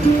Thank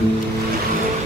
mm -hmm. you.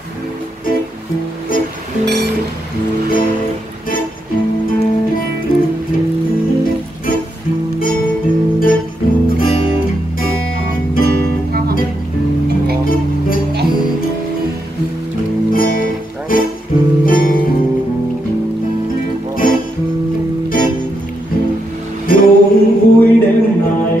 Chung vui đêm này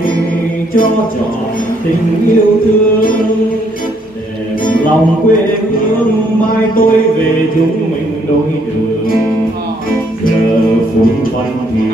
cho trọn tình yêu thương. Để lòng quê hương, mai tôi về chúng mình đôi đường. Giờ phút văn thì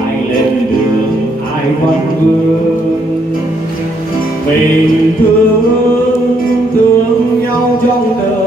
ai lên đường, ai văn vương? Mình thương thương nhau trong đời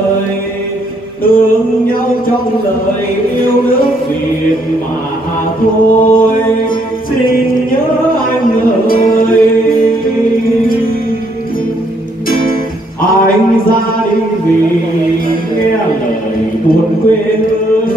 trong lời yêu nước Việt mà thôi, xin nhớ anh ơi anh ra đi vì nghe lời buồn quê hương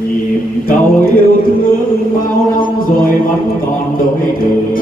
nhìn cầu yêu thương bao năm rồi vẫn còn đôi đường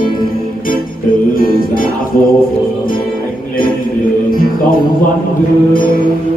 từ già vô phường, anh lên đường không vẫn hương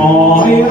hỏi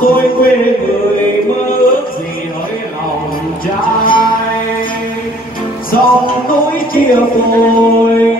xôi quê người mơ ước gì hỡi lòng trai. Dòng núi chia phôi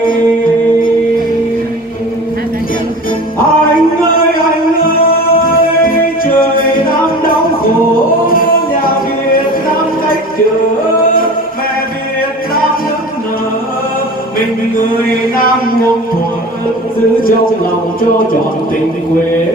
anh ơi anh ơi, trời đang đau khổ. Nhà việt nam cách trở mẹ việt nam nức nở. Mình người nam ngục thuở giữ trong lòng cho trọn tình quê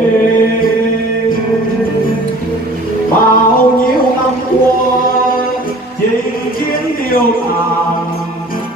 bao nhiêu năm qua chinh chiến điều tàn,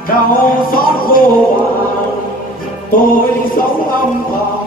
đau xót vô vàn. Tôi sống âm thầm,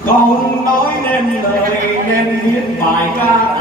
không nói nên lời, nên viết bài ca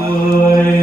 người.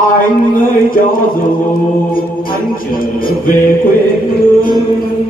Anh ơi, cho dù anh trở về quê hương,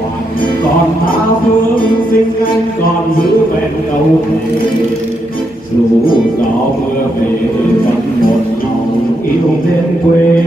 còn còn tha phương xin anh còn giữ vẹn cầu thề. Dù gió mưa về vẫn một lòng yêu thêm quê.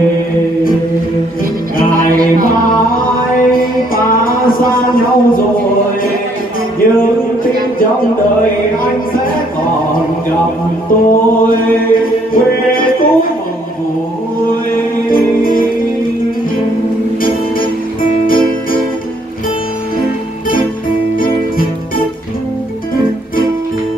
Ngày mai ta xa nhau rồi nhưng tin trong đời anh sẽ còn gặp tôi. Quê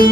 Hỏi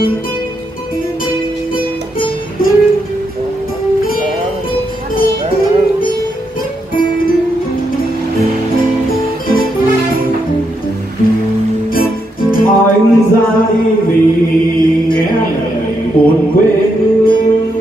ra vì nghe lời buồn quê hương.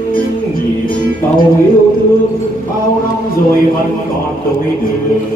Nhìn tàu yêu thương, bao năm rồi vẫn còn tôi đường.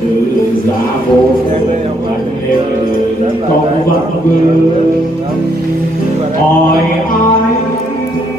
Từ già vô vẫn lên không vẫn vương hỏi anh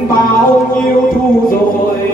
bao nhiêu thu rồi.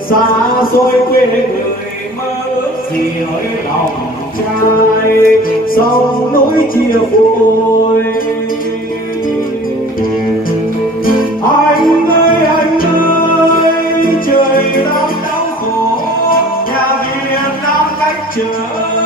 Xa xôi quê người mơ ước gì ở lòng trai. Sông núi chia phôi. Anh ơi anh ơi, trời đang đau khổ. Nhà việt đang cách trở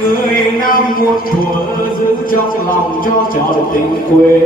người nam muôn thuở giữ trong lòng cho trọn tình quê.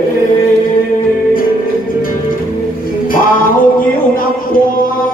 Bao nhiêu năm qua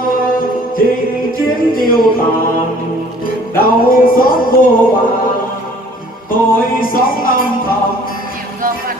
chinh chiến tiêu tàn đau xót vô vàn. Tôi sống âm thầm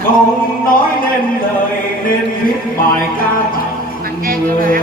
không nói nên lời nên viết bài ca tặng người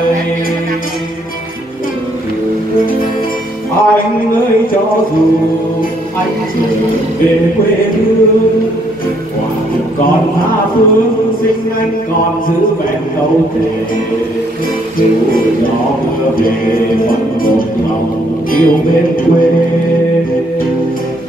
anh ơi, cho dù anh trở về quê hương hoàn còn tha phương sinh anh còn giữ vẹn câu thề. Dù gió mưa về vẫn một lòng yêu bên quê.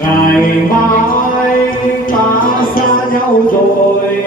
Ngày mai ta xa nhau rồi,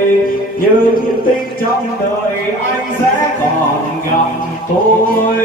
nhưng tích trong đời anh sẽ còn gặp tôi.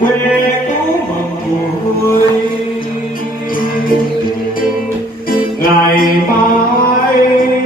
Quê ngày mai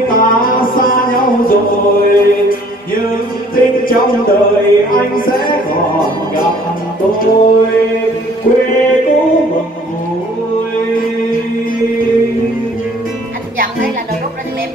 ta xa nhau rồi nhưng tích trong đời anh sẽ còn gặp tôi. Quê cũ mừng vui. Anh dặn hay là đầu rút ra cho em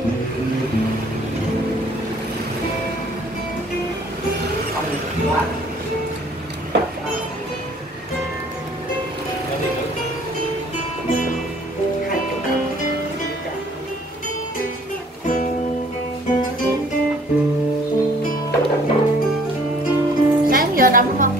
sáng giờ đúng không?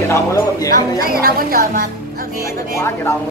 Giờ đông lúc em về giờ đâu có trời mà. Nghe tao nghe. Quá giờ đông